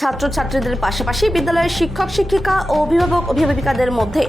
ছাত্রছাত্রীদের পাশাপাশি বিদ্যালয়ের শিক্ষক, শিক্ষিকা ও অভিভাবক, অভিভাবিকাদের মধ্যে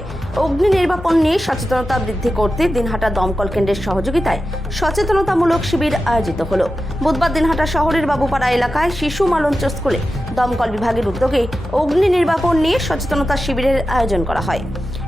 অগ্নি নির্বাপন নিয়ে সচেতনতা বৃদ্ধি করতে দিনহাটা দমকল কেন্দ্রের সহযোগিতায় সচেতনতামূলক শিবির আয়োজিত হলো। বুধবার দিনহাটা শহরের বাবুপাড়া এলাকায় শিশু মালঞ্চ স্কুলে দমকল বিভাগের উদ্যোগে অগ্নি নির্বাপন নিয়ে সচেতনতা শিবিরের আয়োজন করা হয়।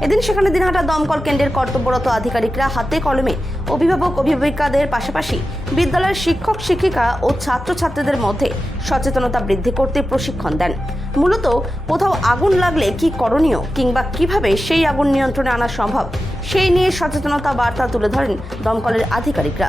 এদিন সেখানে দিনহাটা দমকল কেন্দ্রের কর্তব্যরত আধিকারিকরা হাতে কলমে অভিভাবক, অভিভাবিকাদের পাশাপাশি বিদ্যালয়ের শিক্ষক, শিক্ষিকা ও ছাত্রছাত্রীদের মধ্যে সচেতনতা বৃদ্ধি করতে প্রশিক্ষণ দেন। মূলত কোথাও আগুন লাগলে কি করণীয় কিংবা কীভাবে সেই আগুন নিয়ন্ত্রণে আনা সম্ভব, সেই নিয়ে সচেতনতা বার্তা তুলে ধরেন দমকলের আধিকারিকরা।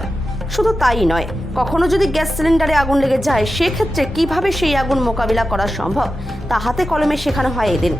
শুধু তাই নয়, কখনো যদি গ্যাস সিলিন্ডারে আগুন লেগে যায়, সেক্ষেত্রে কীভাবে সেই আগুন মোকাবিলা করা সম্ভব? তা হাতে কলমে শেখানো হয় এদিন।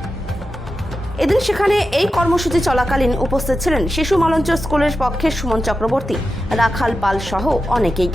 এদিন সেখানে এই কর্মসূচি চলাকালীন উপস্থিত ছিলেন শিশু মালঞ্চ স্কুলের পক্ষে সুমন চক্রবর্তী, রাখাল পাল সহ অনেকেই।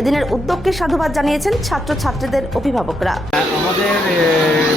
এদিনের উদ্যোগকে সাধুবাদ জানিয়েছেন ছাত্রছাত্রীদের অভিভাবকরা। আমাদের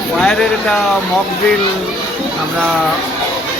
ফায়ারের একটা মক ড্রিল আমরা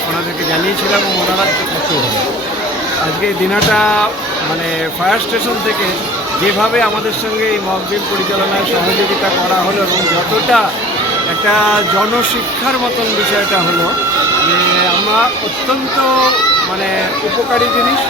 ওনাদেরকে জানিয়েছিলাম ওনারা আজকে দিনাটা মানে ফায়ার স্টেশন থেকে যেভাবে আমাদের সঙ্গে এই মক ড্রিল পরিচালনায় সহযোগিতা করা হলো এবং যতটা একটা জনশিক্ষার মতন বিষয়টা হলো, যে আমরা অত্যন্ত মানে উপকারী জিনিস,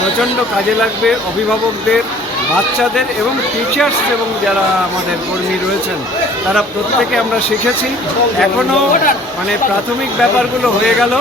প্রচণ্ড কাজে লাগবে, অভিভাবকদের, বাচ্চাদের এবং টিচার্স এবং যারা আমাদের কর্মী রয়েছেন, তারা প্রত্যেকে আমরা শিখেছি। এখনও মানে প্রাথমিক ব্যাপারগুলো হয়ে গেল।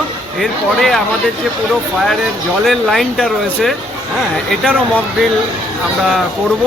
এরপরে আমাদের যে পুরো ফায়ারের জলের লাইনটা রয়েছে হ্যাঁ এটারও মক ড্রিল আমরা করব।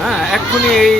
হ্যাঁ এক্ষুনি এই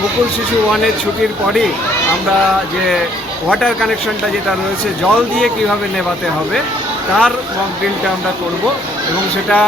মুকুল শিশু ওয়ানের ছুটির পরই আমরা যে ওয়াটার কানেকশনটা যেটা রয়েছে, জল দিয়ে কীভাবে নেভাতে হবে, তার মক ড্রিলটা আমরা করব এবং সেটা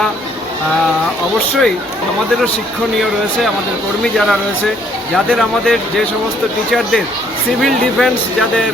অবশ্যই আমাদেরও শিক্ষণীয় রয়েছে, আমাদের কর্মী যারা রয়েছে, যাদের আমাদের যে সমস্ত টিচারদের সিভিল ডিফেন্স যাদের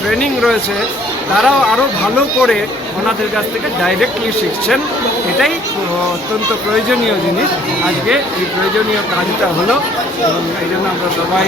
ট্রেনিং রয়েছে তারাও আরও ভালো করে ওনাদের কাছ থেকে ডাইরেক্টলি শিখছেন। এটাই অত্যন্ত প্রয়োজনীয় জিনিস। আজকে এই প্রয়োজনীয় কাজটা হলো, এবং এই জন্য আমরা সবাই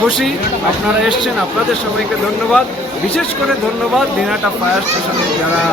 খুশি। আপনারা এসছেন, আপনাদের সবাইকে ধন্যবাদ। বিশেষ করে ধন্যবাদ দিনাটা ফায়ার স্টেশনের যারা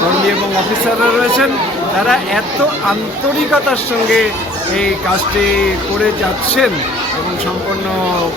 কর্মী এবং অফিসাররা রয়েছেন, তারা এত আন্তরিকতার সঙ্গে এই কাজটি করে যাচ্ছেন। এবং সম্পন্ন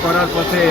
করার পথে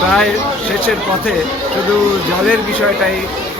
প্রায় শেষের পথে শুধু জলের বিষয়টাই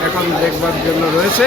এখন দেখবার জন্য রয়েছে।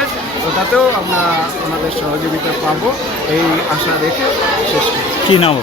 ওটাতেও আমরা আমাদের সহযোগিতা পাবো এই আশা রেখে শেষ করি কি নাম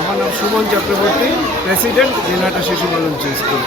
আমার নাম সুমন চক্রবর্তী প্রেসিডেন্ট দিনহাটা শিশু মলঞ্চ স্কুল।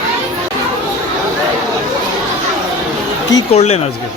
কী করলেন আজকে?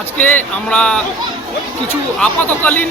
আজকে আমরা কিছু আপাতকালীন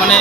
মানে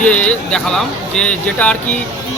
ইয়ে দেখালাম যে যেটা আর কি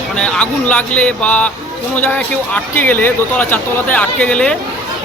মানে আগুন লাগলে বা কোনো জায়গায় কেউ আটকে গেলে, দোতলা, চারতলাতে আটকে গেলে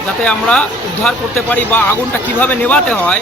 যাতে আমরা উদ্ধার করতে পারি বা আগুনটা কীভাবে নেভাতে হয়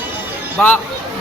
বা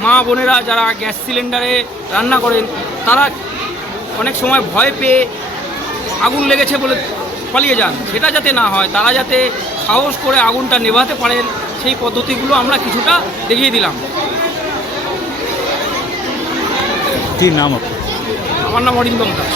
মা বোনেরা যারা গ্যাস সিলিন্ডারে রান্না করেন, তারা অনেক সময় ভয় পেয়ে আগুন লেগেছে বলে পালিয়ে যান। সেটা যাতে না হয়, তারা যাতে সাহস করে আগুনটা নেভাতে পারেন, সেই পদ্ধতিগুলো আমরা কিছুটা দেখিয়ে দিলাম। কি নাম আপনার? আমার নাম অরিন্দম দাস।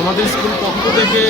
আমাদের স্কুল পক্ষ থেকে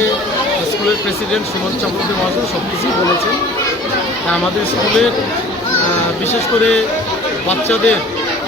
স্কুলের প্রেসিডেন্ট সুমন চক্রবর্তী মহাশয় সব কিছুই বলেছেন আমাদের স্কুলের বিশেষ করে বাচ্চাদের,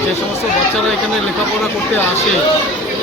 যে সমস্ত বাচ্চারা এখানে লেখাপড়া করতে আসে,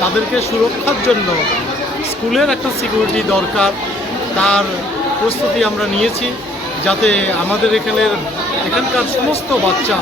তাদেরকে সুরক্ষার জন্য স্কুলের একটা সিকিউরিটি দরকার, তার প্রস্তুতি আমরা নিয়েছি। যাতে আমাদের এখানের এখানকার সমস্ত বাচ্চা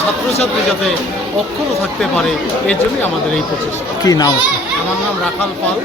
ছাত্রছাত্রী যাতে অক্ষর থাকতে পারে এর জন্যই আমাদের এই প্রচেষ্টা। কী নাম? আমার নাম রাখাল পাল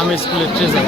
আমি স্কুলের ট্রেজার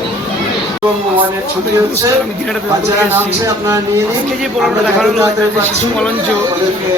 ছুটি হচ্ছে। বাচ্চারা নামছে আপনারা নিয়ে নিন। যে প্রোগ্রামটা দেখানো হলো শিশু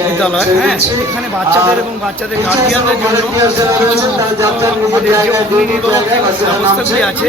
বিদ্যালয় হ্যাঁ। এখানে বাচ্চাদের এবং বাচ্চাদের গার্জিয়ানদের জন্য আমাদের যে অগ্নি নির্বাপক ব্যবস্থাগুলি আছে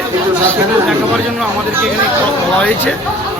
সেগুলো দেখাবার জন্য আমাদেরকে এখানে বলা হয়েছে।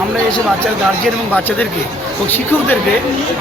আমরা এসে বাচ্চার গার্জিয়ান এবং বাচ্চাদেরকে ও শিক্ষকদেরকে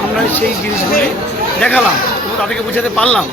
আমরা সেই জিনিসগুলি দেখালাম এবং তাদেরকে বোঝাতে পারলাম।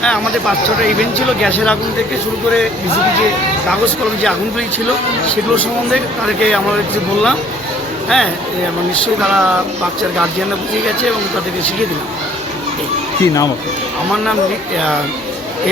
হ্যাঁ আমাদের পাঁচ ছটা ইভেন্ট ছিল গ্যাসের আগুন থেকে শুরু করে বিজেপি যে কাগজ কলম যে আগুনগুলি ছিল সেগুলো সম্বন্ধে তাদেরকে আমরা কিছু বললাম। হ্যাঁ আমার নিশ্চয়ই তারা বাচ্চার গার্জিয়ানরা বুঝে গেছে এবং তাদেরকে শিখিয়ে দিলাম। কী নাম আমার নাম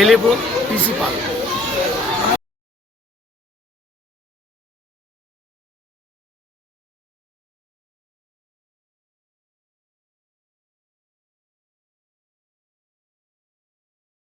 এলেবো প্রিন্সিপাল